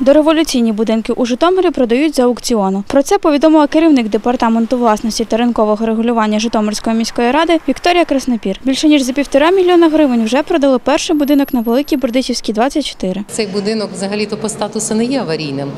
Дореволюційні будинки у Житомирі продають за аукціону. Про це повідомила керівник департаменту власності та ринкового регулювання Житомирської міської ради Вікторія Краснопір. Більше ніж за півтора мільйона гривень вже продали перший будинок на Великій Бердичівській, 24. Цей будинок взагалі-то по статусу не є аварійним.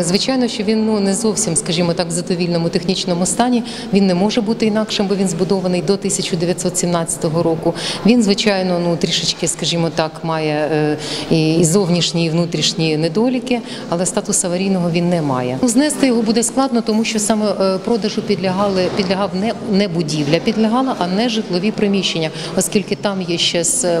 Звичайно, що він ну не зовсім, скажімо так, в задовільному технічному стані. Він не може бути інакшим, бо він збудований до 1917 року. Він, звичайно, ну трішечки, скажімо так, має е, і і зовнішні, і внутрішні недоліки, але статус аварійного він не має. Ну, Знести його буде складно, тому що саме е, продажу підлягали підлягав не, не будівля, підлягала, а не житлові приміщення, оскільки там є ще з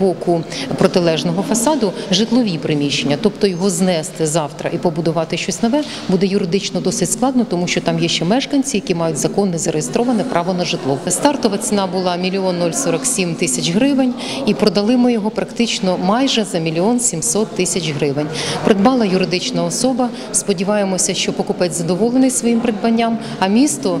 боку протилежного фасаду житлові приміщення, тобто його знести завтра і побудувати щось нове буде юридично досить складно, тому що там є ще мешканці, які мають законне зареєстроване право на житло. Стартова ціна була мільйон 047 тисяч гривень, і продали ми його практично майже за мільйон 700 тисяч гривень. Придбала юридична особа. Сподіваємося, що покупець задоволений своїм придбанням. А місто,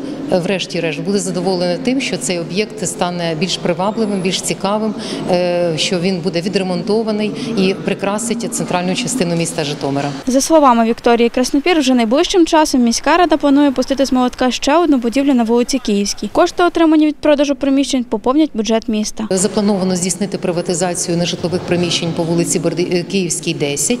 е, врешті-решт, буде задоволене тим, що цей об'єкт стане більш привабливим, більш цікавим, е, що він буде відремонтований і прикрасить центральну частину міста Житомира. За словами Вікторії Краснопір, вже найближчим часом міська рада планує пустити з молотка ще одну будівлю на вулиці Київській. Кошти, отримані від продажу приміщень, поповнять бюджет міста. Заплановано здійснити приватизацію нежитлових приміщень по вулиці е, Київській, 10.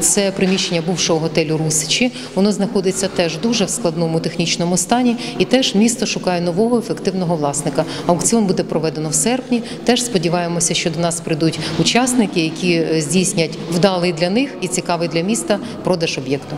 Це приміщення бувшого готелю Русичі. Воно знаходиться теж дуже в складному технічному стані, і теж місто шукає нового ефективного власника. Аукціон буде проведено в серпні. Теж сподіваємося, що до нас прийдуть учасники, які е, здійснять вдалий для них і цікавий для міста продаж об'єкту.